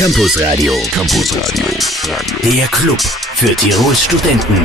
Campus Radio. Campus Radio. Der Club für Tirols Studenten.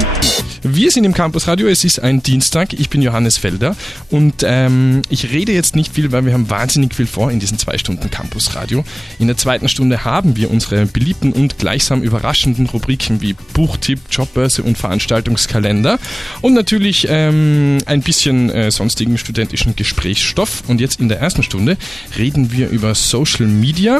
Wir sind im Campus Radio, es ist ein Dienstag, ich bin Johannes Felder und ähm, ich rede jetzt nicht viel, weil wir haben wahnsinnig viel vor in diesen zwei Stunden Campus Radio. In der zweiten Stunde haben wir unsere beliebten und gleichsam überraschenden Rubriken wie Buchtipp, Jobbörse und Veranstaltungskalender und natürlich ähm, ein bisschen äh, sonstigen studentischen Gesprächsstoff. Und jetzt in der ersten Stunde reden wir über Social Media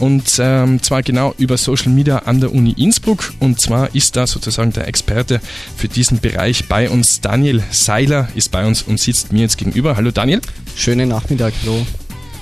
und ähm, zwar genau über Social Media an der Uni Innsbruck und zwar ist da sozusagen der Experte für diese diesem Bereich bei uns. Daniel Seiler ist bei uns und sitzt mir jetzt gegenüber. Hallo Daniel. Schönen Nachmittag, hallo.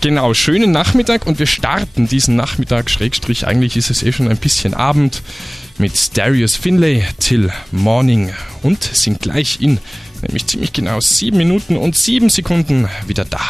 Genau, schönen Nachmittag und wir starten diesen Nachmittag, Schrägstrich, eigentlich ist es eh schon ein bisschen Abend, mit Darius Finlay till Morning und sind gleich in nämlich ziemlich genau sieben Minuten und sieben Sekunden wieder da.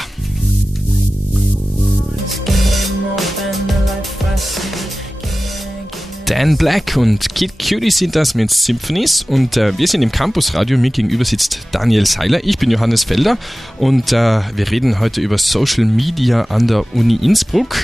Dan Black und Kid Cutie sind das mit Symphonies und äh, wir sind im Campusradio. Mir gegenüber sitzt Daniel Seiler, ich bin Johannes Felder und äh, wir reden heute über Social Media an der Uni Innsbruck.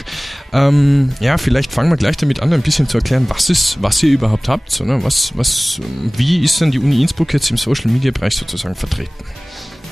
Ähm, ja, vielleicht fangen wir gleich damit an, ein bisschen zu erklären, was ist, was ihr überhaupt habt. Oder? Was, was, wie ist denn die Uni Innsbruck jetzt im Social Media Bereich sozusagen vertreten?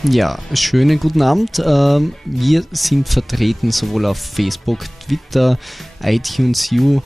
Ja, schönen guten Abend. Ähm, wir sind vertreten sowohl auf Facebook, Twitter, iTunes U,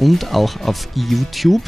und auch auf YouTube.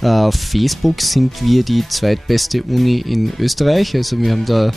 Auf Facebook sind wir die zweitbeste Uni in Österreich. Also wir haben da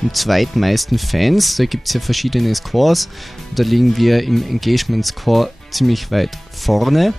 am zweitmeisten Fans. Da gibt es ja verschiedene Scores. Da liegen wir im Engagement Score ziemlich weit vorne.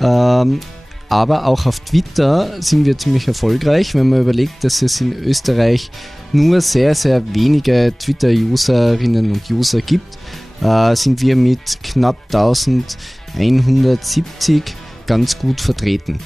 Ähm, aber auch auf Twitter sind wir ziemlich erfolgreich, wenn man überlegt, dass es in Österreich nur sehr, sehr wenige Twitter-Userinnen und User gibt, äh, sind wir mit knapp 1000 170 ganz gut vertreten.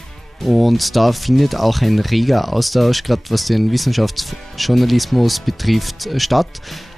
Und da findet auch ein reger Austausch, gerade was den Wissenschaftsjournalismus betrifft, statt.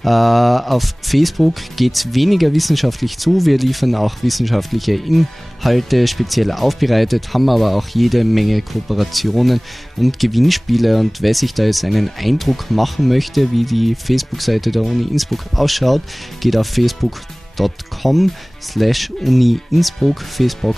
Äh, auf Facebook geht es weniger wissenschaftlich zu. Wir liefern auch wissenschaftliche Inhalte speziell aufbereitet, haben aber auch jede Menge Kooperationen und Gewinnspiele. Und wer sich da jetzt einen Eindruck machen möchte, wie die Facebook-Seite der Uni Innsbruck ausschaut, geht auf facebook.com facebook.com slash Uni Innsbruck, Facebook,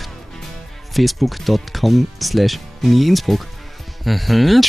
facebook.com slash Uni Innsbruck. Mhm,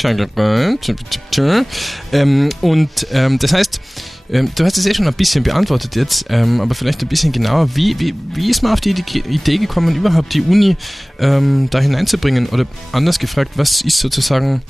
ähm, und ähm, das heißt, ähm, du hast es eh schon ein bisschen beantwortet jetzt, ähm, aber vielleicht ein bisschen genauer. Wie, wie, wie ist man auf die Idee gekommen, überhaupt die Uni ähm, da hineinzubringen? Oder anders gefragt, was ist sozusagen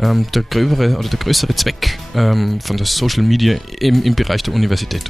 ähm, der gröbere oder der größere Zweck ähm, von der Social Media im, im Bereich der Universität?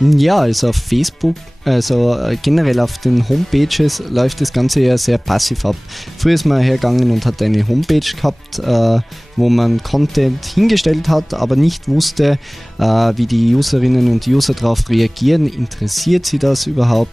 Ja, also auf Facebook, also äh, generell auf den Homepages läuft das Ganze ja sehr passiv ab. Früher ist man hergegangen und hat eine Homepage gehabt, äh, wo man Content hingestellt hat, aber nicht wusste, äh, wie die Userinnen und User darauf reagieren. Interessiert sie das überhaupt?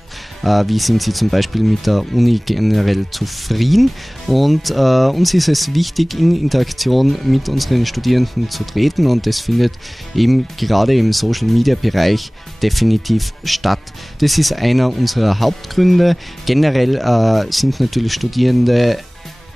Wie sind sie zum Beispiel mit der Uni generell zufrieden? Und uns ist es wichtig, in Interaktion mit unseren Studierenden zu treten und das findet eben gerade im Social Media Bereich definitiv definitiv statt. Das ist einer unserer Hauptgründe. Generell äh, sind natürlich Studierende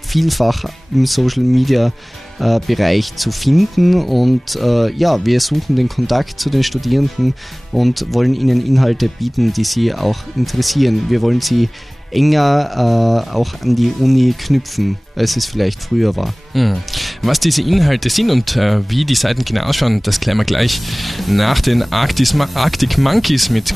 vielfach im Social Media äh, Bereich zu finden und äh, ja, wir suchen den Kontakt zu den Studierenden und wollen ihnen Inhalte bieten, die sie auch interessieren. Wir wollen sie enger äh, auch an die Uni knüpfen, als es vielleicht früher war. Mhm. Was diese Inhalte sind und äh, wie die Seiten genau ausschauen, das klären wir gleich nach den Arctis Arctic Monkeys mit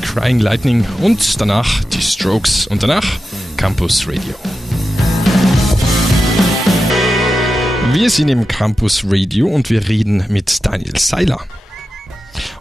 Crying Lightning und danach die Strokes und danach Campus Radio. Wir sind im Campus Radio und wir reden mit Daniel Seiler.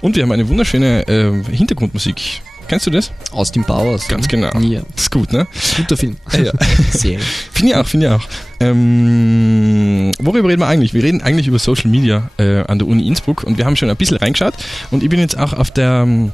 Und wir haben eine wunderschöne äh, Hintergrundmusik Kennst du das? Austin Powers. Ganz genau. Ja. Das ist gut, ne? Guter Film. Ja, ja. Serie. Finde ich auch, finde ich auch. Ähm, worüber reden wir eigentlich? Wir reden eigentlich über Social Media äh, an der Uni Innsbruck und wir haben schon ein bisschen reingeschaut und ich bin jetzt auch auf der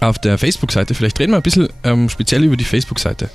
auf der Facebook-Seite. Vielleicht reden wir ein bisschen ähm, speziell über die Facebook-Seite.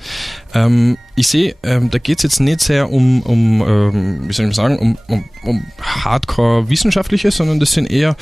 Ähm, ich sehe, ähm, da geht es jetzt nicht sehr um, um ähm, wie soll ich sagen, um, um, um Hardcore-Wissenschaftliches, sondern das sind eher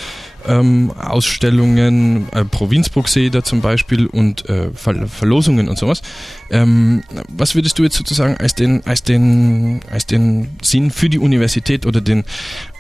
ähm, Ausstellungen, äh, Provinzburg sehe da zum Beispiel und äh, Ver Verlosungen und sowas. Ähm, was würdest du jetzt sozusagen als den, als den, als den Sinn für die Universität oder den,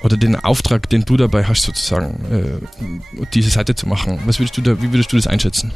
oder den Auftrag, den du dabei hast, sozusagen, äh, diese Seite zu machen? Was würdest du da, wie würdest du das einschätzen?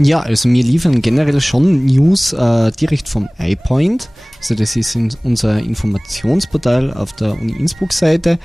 Ja, also wir liefern generell schon News äh, direkt vom iPoint. Also das ist unser Informationsportal auf der Uni Innsbruck-Seite.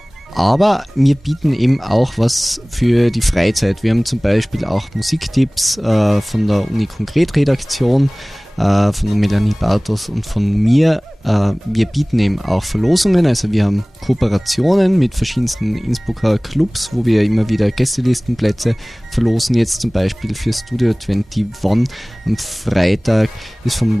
Aber wir bieten eben auch was für die Freizeit. Wir haben zum Beispiel auch Musiktipps äh, von der Uni Konkret Redaktion, äh, von der Melanie Bartos und von mir äh, wir bieten eben auch Verlosungen, also wir haben Kooperationen mit verschiedensten Innsbrucker Clubs, wo wir immer wieder Gästelistenplätze verlosen. Jetzt zum Beispiel für Studio 21 am Freitag ist vom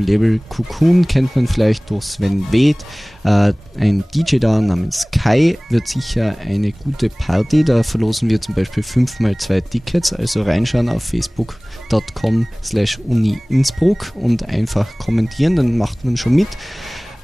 Label Cocoon, kennt man vielleicht durch Sven Weth. Äh, ein DJ da namens Kai wird sicher eine gute Party. Da verlosen wir zum Beispiel fünfmal zwei Tickets, also reinschauen auf facebook.com slash uni Innsbruck und einfach kommentieren, dann macht man schon mit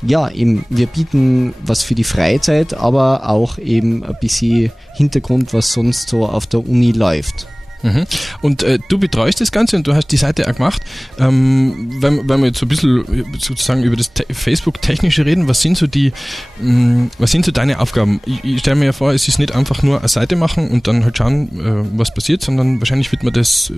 ja, eben, wir bieten was für die Freizeit, aber auch eben ein bisschen Hintergrund, was sonst so auf der Uni läuft. Mhm. Und äh, du betreust das Ganze und du hast die Seite auch gemacht. Ähm, wenn, wenn wir jetzt so ein bisschen sozusagen über das Facebook-Technische reden, was sind so die, mh, mm, was sind so deine Aufgaben? Ich, ich stelle mir ja vor, es ist nicht einfach nur eine Seite machen und dann halt schauen, äh, was passiert, sondern wahrscheinlich wird man das,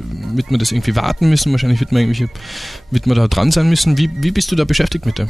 wird man das irgendwie warten müssen, wahrscheinlich wird man irgendwie, wird man da dran sein müssen. Wie, wie bist du da beschäftigt mit dem?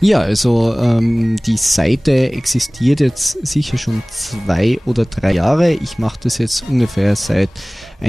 Ja, also ähm, die Seite existiert jetzt sicher schon zwei oder drei Jahre. Ich mache das jetzt ungefähr seit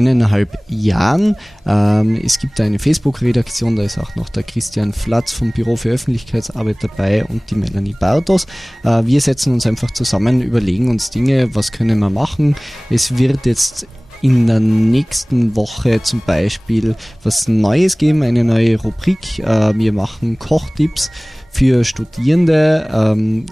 eineinhalb Jahren. Ähm, es gibt eine Facebook-Redaktion, da ist auch noch der Christian Flatz vom Büro für Öffentlichkeitsarbeit dabei und die Melanie Bartos. Äh, wir setzen uns einfach zusammen, überlegen uns Dinge, was können wir machen. Es wird jetzt in der nächsten Woche zum Beispiel was Neues geben, eine neue Rubrik. Äh, wir machen Kochtipps für Studierende. Ähm,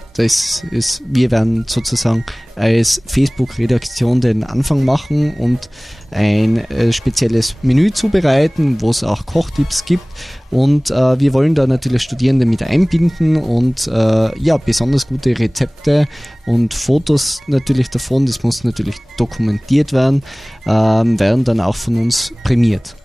das ist, wir werden sozusagen als Facebook-Redaktion den Anfang machen und ein äh, spezielles Menü zubereiten, wo es auch Kochtipps gibt. Und äh, wir wollen da natürlich Studierende mit einbinden und äh, ja, besonders gute Rezepte und Fotos natürlich davon, das muss natürlich dokumentiert werden, ähm, werden dann auch von uns prämiert.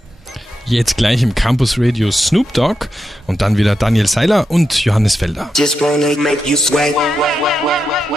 Jetzt gleich im Campus Radio Snoop Dogg und dann wieder Daniel Seiler und Johannes Felder.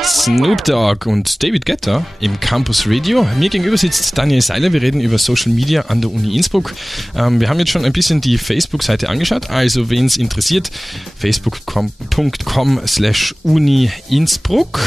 Snoop Dogg und David Getter im Campus Radio. Mir gegenüber sitzt Daniel Seiler. Wir reden über Social Media an der Uni Innsbruck. Ähm, wir haben jetzt schon ein bisschen die Facebook-Seite angeschaut. Also, wen es interessiert, facebook.com slash uni Innsbruck.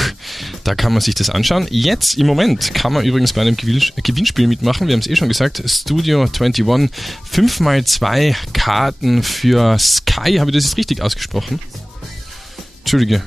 Da kann man sich das anschauen. Jetzt im Moment kann man übrigens bei einem Gewinnspiel mitmachen. Wir haben es eh schon gesagt. Studio 21 5 5 mal 2 Karten für Sky. Habe ich das jetzt richtig ausgesprochen? Entschuldige.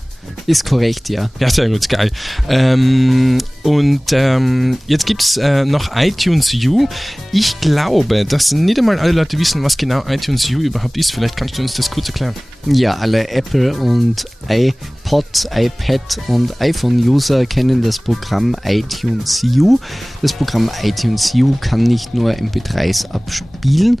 Ist korrekt, ja. Ja, sehr gut, geil. Ähm, und ähm, jetzt gibt es äh, noch iTunes U. Ich glaube, dass nicht einmal alle Leute wissen, was genau iTunes U überhaupt ist. Vielleicht kannst du uns das kurz erklären. Ja, alle Apple und iPod, iPad und iPhone-User kennen das Programm iTunes U. Das Programm iTunes U kann nicht nur MP3s abspielen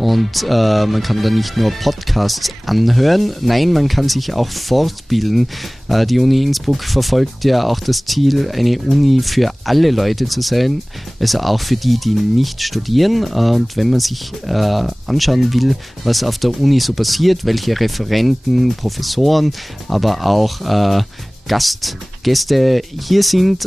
und äh, man kann da nicht nur Podcasts anhören, nein, man kann sich auch fortbilden. Äh, die Uni Innsbruck verfolgt ja auch das Ziel, eine Uni für alle Leute zu sein, also auch für die, die nicht studieren. Und wenn man sich äh, anschauen will, was auf der Uni so passiert, welche Referenten Professoren, aber auch äh, Gastgäste hier sind,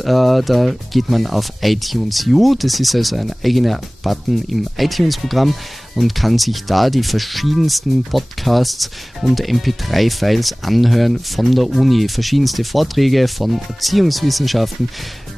da geht man auf iTunes U. Das ist also ein eigener Button im iTunes-Programm und kann sich da die verschiedensten Podcasts und MP3-Files anhören von der Uni. Verschiedenste Vorträge von Erziehungswissenschaften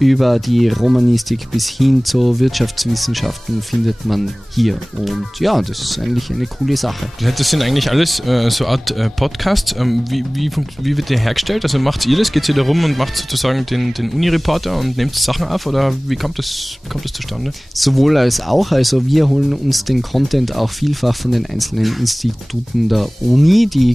über die Romanistik bis hin zu Wirtschaftswissenschaften findet man hier. Und ja, das ist eigentlich eine coole Sache. Das sind eigentlich alles äh, so Art äh, Podcasts. Ähm, wie, wie, wie, wird der hergestellt? Also macht ihr das? Geht ihr da rum und macht sozusagen den, den Uni-Reporter und nehmt Sachen auf? Oder wie kommt das, wie kommt das zustande? Sowohl als auch. Also wir holen uns den Content auch vielfach von den einzelnen Instituten der Uni. Die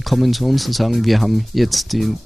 kommen zu uns und sagen, wir haben jetzt den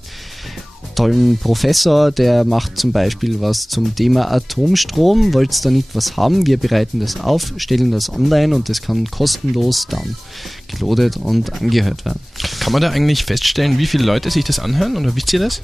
tollen Professor, der macht zum Beispiel was zum Thema Atomstrom. Wollt ihr da nicht was haben? Wir bereiten das auf, stellen das online und das kann kostenlos dann geloadet und angehört werden. Kann man da eigentlich feststellen, wie viele Leute sich das anhören oder wisst ihr das?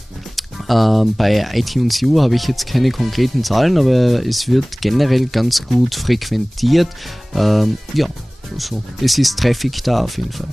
Ähm, bei iTunes U habe ich jetzt keine konkreten Zahlen, aber es wird generell ganz gut frequentiert. Ähm, ja, so, es ist Traffic da auf jeden Fall.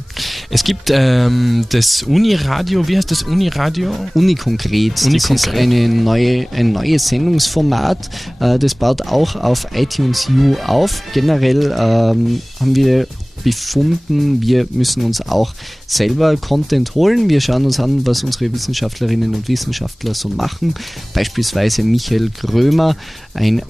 Es gibt ähm, das Uniradio, wie heißt das Uniradio? Unikonkret. Uni das ist eine neue, ein neues Sendungsformat. Äh, das baut auch auf iTunes U auf. Generell ähm, haben wir befunden, wir müssen uns auch selber Content holen. Wir schauen uns an, was unsere Wissenschaftlerinnen und Wissenschaftler so machen. Beispielsweise Michael Grömer, ein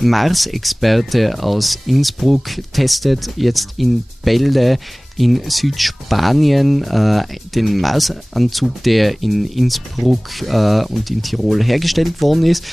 Mars-Experte aus Innsbruck, testet jetzt in Bälde in Südspanien äh, den Marsanzug, der in Innsbruck äh, und in Tirol hergestellt worden ist.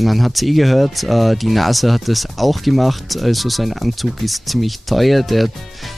Man hat es eh gehört, äh, die NASA hat das auch gemacht, also sein Anzug ist ziemlich teuer, der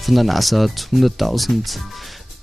von der NASA hat 100.000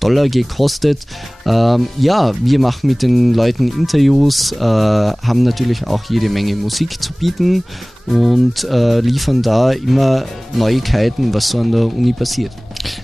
Dollar gekostet. Ähm, ja, wir machen mit den Leuten Interviews, äh, haben natürlich auch jede Menge Musik zu bieten und äh, liefern da immer Neuigkeiten, was so an der Uni passiert.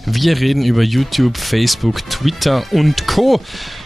Wir reden über YouTube, Facebook, Twitter und Co.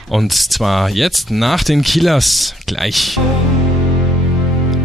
Und zwar jetzt nach den Killers gleich.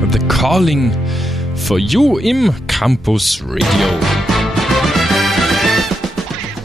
The Calling for You im Campus Radio.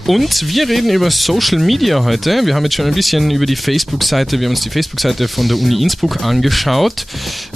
Und wir reden über Social Media heute. Wir haben jetzt schon ein bisschen über die Facebook-Seite, wir haben uns die Facebook-Seite von der Uni Innsbruck angeschaut.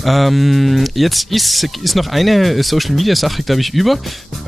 Ähm, jetzt ist, ist noch eine Social Media-Sache, glaube ich, über,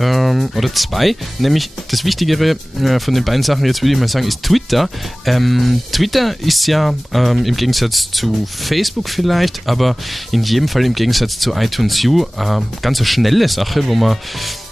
ähm, oder zwei, nämlich das Wichtigere äh, von den beiden Sachen, jetzt würde ich mal sagen, ist Twitter. Ähm, Twitter ist ja ähm, im Gegensatz zu Facebook vielleicht, aber in jedem Fall im Gegensatz zu iTunes U äh, ganz eine schnelle Sache, wo man,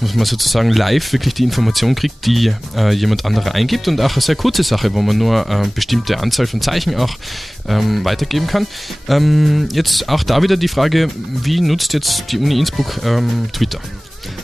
muss man sozusagen live wirklich die Information kriegt, die äh, jemand jemand anderer eingibt und auch eine sehr kurze Sache, wo man nur äh, bestimmte Anzahl von Zeichen auch ähm, weitergeben kann. Ähm, jetzt auch da wieder die Frage, wie nutzt jetzt die Uni Innsbruck ähm, Twitter?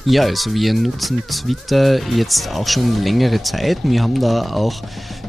Ja, also wir nutzen Twitter jetzt auch schon längere Zeit. Wir haben da auch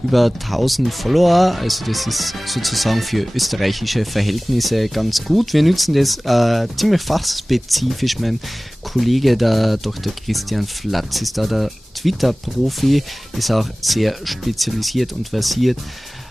über 1000 Follower, also das ist sozusagen für österreichische Verhältnisse ganz gut. Wir nutzen das äh, ziemlich fachspezifisch. Mein Kollege, der Dr. Christian Flatz, ist da der Twitter-Profi, ist auch sehr spezialisiert und versiert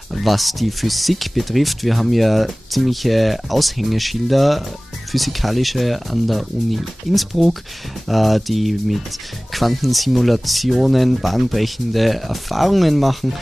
was die Physik betrifft. Wir haben ja ziemliche Aushängeschilder physikalische an der Uni Innsbruck, äh, die mit Quantensimulationen bahnbrechende Erfahrungen machen.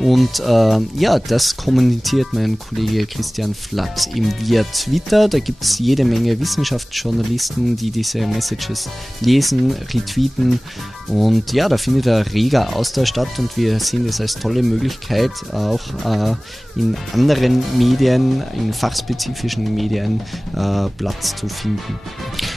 Und äh, ja, das kommuniziert mein Kollege Christian Flatz eben via Twitter. Da gibt es jede Menge Wissenschaftsjournalisten, die diese Messages lesen, retweeten. Und ja, da findet ein reger Austausch statt und wir sehen es als tolle Möglichkeit, auch äh, in anderen Medien, in fachspezifischen Medien äh, Platz zu finden.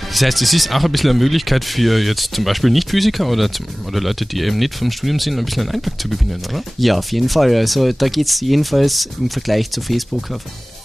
Das heißt, es ist auch ein bisschen eine Möglichkeit für jetzt zum Beispiel Nicht-Physiker oder, oder Leute, die eben nicht vom Studium sind, ein bisschen einen Einblick zu gewinnen, oder? Ja, auf jeden Fall. Also da geht es jedenfalls im Vergleich zu Facebook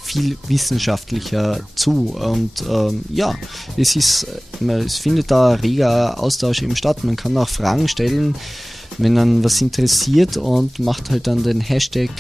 viel wissenschaftlicher zu. Und ähm, ja, es ist, es findet da reger Austausch eben statt. Man kann auch Fragen stellen, wenn dann was interessiert und macht halt dann den Hashtag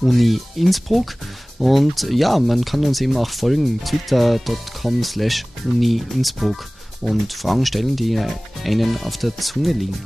Uni Innsbruck. Und ja, man kann uns eben auch folgen, twitter.com slash Uni Innsbruck und Fragen stellen, die einen auf der Zunge liegen.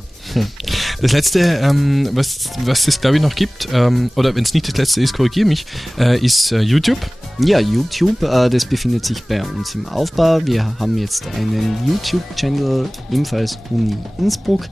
Das letzte, ähm, was, was es glaube ich noch gibt, ähm, oder wenn es nicht das letzte ist, korrigiere mich, äh, ist äh, YouTube. Ja, YouTube, äh, das befindet sich bei uns im Aufbau. Wir haben jetzt einen YouTube-Channel, ebenfalls Uni Innsbruck,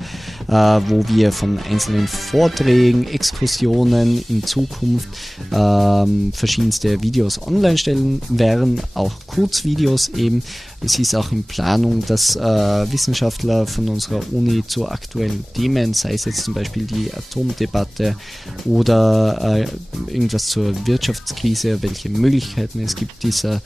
äh, wo wir von einzelnen Vorträgen, Exkursionen in Zukunft ähm, verschiedenste Videos online stellen werden, auch Kurzvideos eben. Es ist auch in Planung, dass äh, Wissenschaftler von unserer Uni zu aktuellen Themen, sei es jetzt zum Beispiel die Atomdebatte oder äh, irgendwas zur Wirtschaftskrise, welche Möglichkeiten es gibt, dieser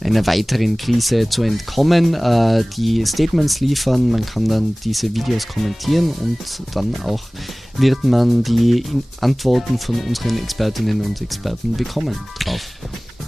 einer weiteren Krise zu entkommen, äh, die Statements liefern. Man kann dann diese Videos kommentieren und dann auch wird man die Antworten von unseren Expertinnen und Experten bekommen drauf.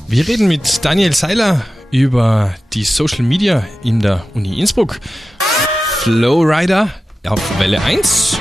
Wir reden mit Daniel Seiler über die Social Media in der Uni Innsbruck. Flowrider auf Welle 1.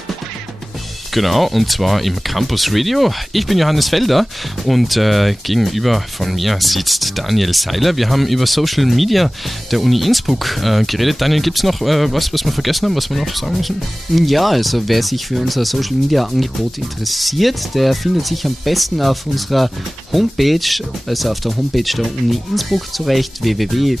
Genau, und zwar im Campus Radio. Ich bin Johannes Felder und äh, gegenüber von mir sitzt Daniel Seiler. Wir haben über Social Media der Uni Innsbruck äh, geredet. Daniel, gibt es noch äh, was, was wir vergessen haben, was wir noch sagen müssen? Ja, also wer sich für unser Social Media Angebot interessiert, der findet sich am besten auf unserer Homepage, also auf der Homepage der Uni Innsbruck zurecht, www.uibk.ac.at.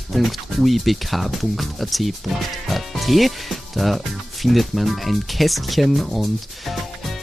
Da findet man ein Kästchen und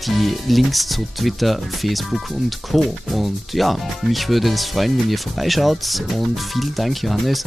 die Links zu Twitter, Facebook und Co. Und ja, mich würde es freuen, wenn ihr vorbeischaut und vielen Dank, Johannes,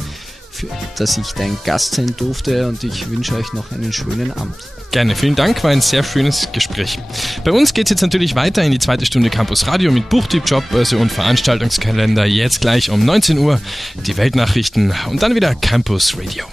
für, dass ich dein Gast sein durfte und ich wünsche euch noch einen schönen Abend. Gerne, vielen Dank, war ein sehr schönes Gespräch. Bei uns geht es jetzt natürlich weiter in die zweite Stunde Campus Radio mit Buchtipp, Jobbörse und Veranstaltungskalender. Jetzt gleich um 19 Uhr die Weltnachrichten und dann wieder Campus Radio.